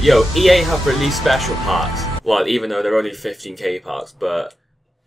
Yo, EA have released special packs. Well, even though they're only 15k packs, but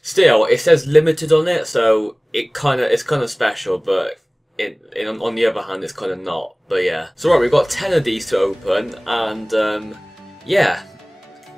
still, it says limited on it, so it kind of it's kind of special. But on the other hand, it's kind of not. But yeah. So right, we've got 10 of these to open, and um, yeah,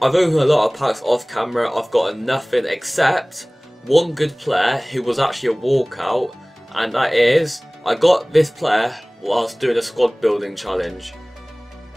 I've opened a lot of packs off camera. I've gotten nothing except one good player who was actually a walkout, and that is I got this player whilst doing a squad building challenge,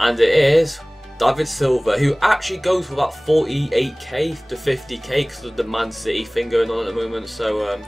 and it is David Silva, who actually goes for about 48k to 50k because of the Man City thing going on at the moment. So um,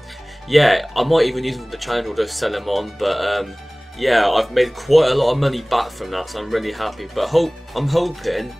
yeah, I might even use him for the challenge or just sell him on, but. Um, yeah, I've made quite a lot of money back from that, so I'm really happy. But hope I'm hoping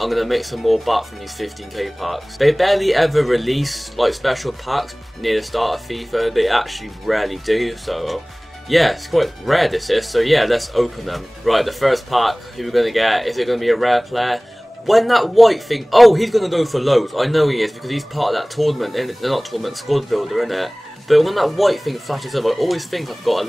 I'm gonna make some more back from these 15k packs. They barely ever release like special packs near the start of FIFA. They actually rarely do. So yeah, it's quite rare this is. So yeah, let's open them. Right, the first pack. Who we're gonna get? Is it gonna be a rare player? When that white thing, oh, he's gonna go for loads. I know he is because he's part of that tournament. In they're not tournament squad builder, in it. But when that white thing flashes up, I always think I've got a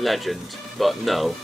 legend, but no.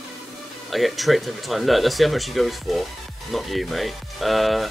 I get tricked every time. Look, let's see how much he goes for. Not you, mate. Uh,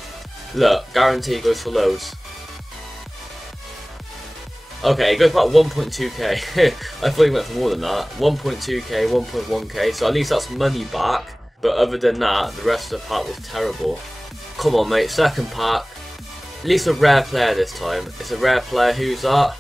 Look, guarantee goes for loads. Okay, it goes about 1.2k. I thought he went for more than that. 1.2k, 1.1k, so at least that's money back. But other than that, the rest of the pack was terrible. Come on, mate, second pack. At least a rare player this time. It's a rare player. Who's that?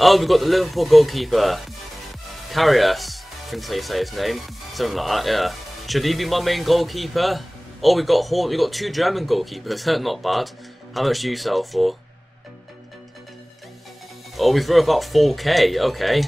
Oh, we've got the Liverpool goalkeeper. Karius. I think that's say his name. Something like that, yeah. Should he be my main goalkeeper? Oh, we got we got two German goalkeepers. Not bad. How much do you sell for? Oh, we threw about 4k. Okay.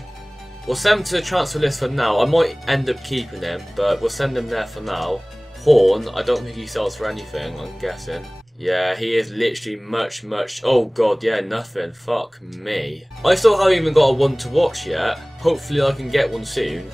We'll send him to the transfer list for now. I might end up keeping him, but we'll send him there for now. Horn, I don't think he sells for anything, I'm guessing. Yeah, he is literally much, much... Oh god, yeah, nothing. Fuck me. I still haven't even got a one to watch yet. Hopefully I can get one soon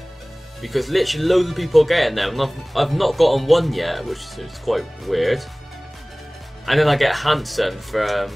because literally loads of people are getting them and I've, I've not gotten one yet which is quite weird and then I get Hansen from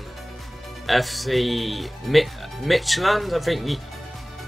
FC Mi Midtjylland I think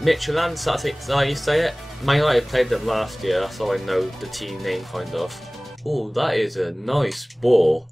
Midtjylland so that's how you say it Man United played them last year that's how I know the team name kind of oh that is a nice ball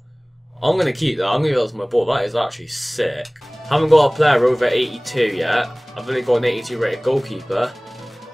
I'm going to keep that I'm going to use my ball that is actually sick haven't got a player over 82 yet I've only got an 82 rated goalkeeper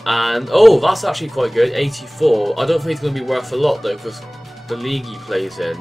and, oh, that's actually quite good. 84. I don't think it's going to be worth a lot, though, because the league he plays in.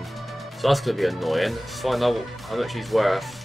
So that's going to be annoying. Let's find out how much he's worth.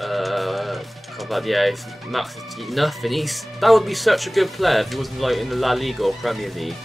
Uh, bad, yeah, he's max nothing. He's That would be such a good player if he wasn't, like, in the La Liga or Premier League.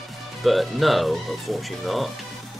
But no, unfortunately not.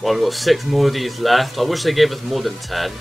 Well, we've got six more of these left. I wish they gave us more than ten.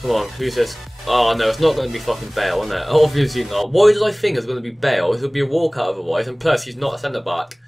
Come on, who's this? Oh no, it's not going to be fucking Bale, is it? Obviously not. Why did I think it's going to be Bale? It would be a walkout otherwise, and plus he's not a centre back.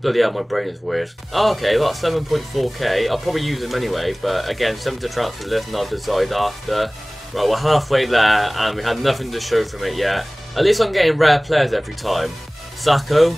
Bloody hell, my brain is weird. Oh, okay, that's 7.4k. I'll probably use them anyway, but again, 7 to transfer list and I'll decide after. Right, we're halfway there, and we had nothing to show from it yet. At least I'm getting rare players every time. Sakho.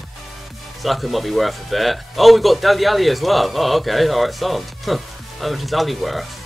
Sakho might be worth a bit. Oh, we've got Dele Alli as well. Oh, okay, alright, sound. How much is Alli worth?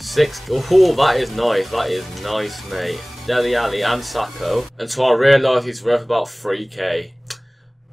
Six. Oh, that is nice. That is nice, mate. Dele Alli and Sakho. And so I realise he's worth about 3k.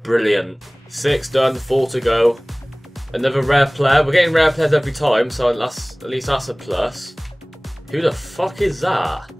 Brilliant. Six done, four to go. Another rare player. We're getting rare players every time, so that's, at least that's a plus. Who the fuck is that?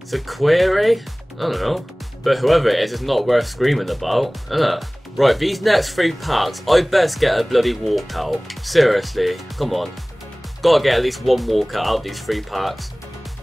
It's a query? I don't know. But whoever it is, it's not worth screaming about, is it? Right, these next three packs, I best get a bloody walkout. Seriously, come on. Gotta get at least one walkout out of these three packs.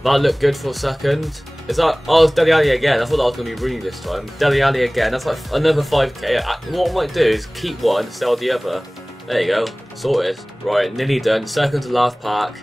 That looked good for a second. Is that... Oh, it's Dele Alli again. I thought that was going to be Rooney this time. Dele Alli again. That's like another 5k. What I might do is keep one, sell the other. There you go. Sorted. Right, nearly done. Second to last pack.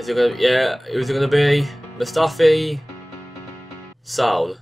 Is it to... Yeah, who's it to be? Mustafi? Saul.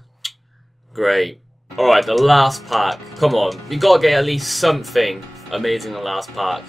Great. Alright, the last pack. Come on. You got to get at least something amazing in the last pack.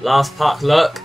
Last pack luck.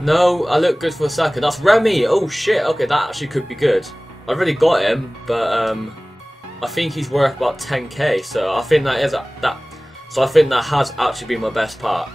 No, I look good for a second. That's Remy. Oh shit. Okay, that actually could be good. I've already got him, but um, I think he's worth about 10k. So I think that is a, that. So I think that has actually been my best pack.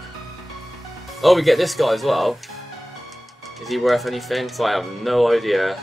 Oh, we get this guy as well. Is he worth anything? So I have no idea.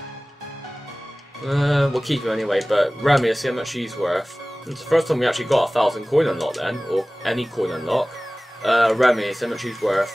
Uh, we'll keep him anyway, but Remy, let's see how much he's worth. It's the first time we actually got a thousand coin unlock then, or any coin unlock. Uh, Remy, see how much he's worth.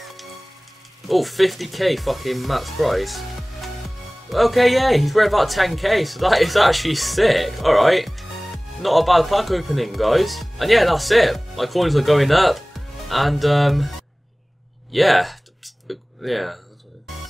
Oh, 50k fucking max price. Okay, yeah, he's worth about 10k, so that is actually sick. Alright. Not a bad pack opening, guys. And yeah, that's it. My coins are going up. And, um, yeah. Yeah.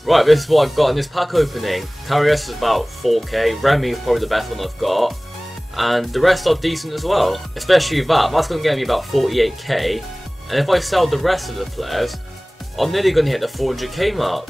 Right, this is what I've got in this pack opening. Karius is about 4k. Remy is probably the best one I've got. And the rest are decent as well. Especially that. That's going to get me about 48k. And if I sell the rest of the players, I'm nearly going to hit the 400k mark.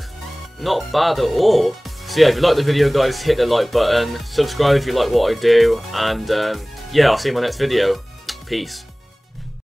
Not bad at all. So yeah, if you like the video guys, hit the like button, subscribe if you like what I do, and um, yeah, I'll see you in my next video. Peace.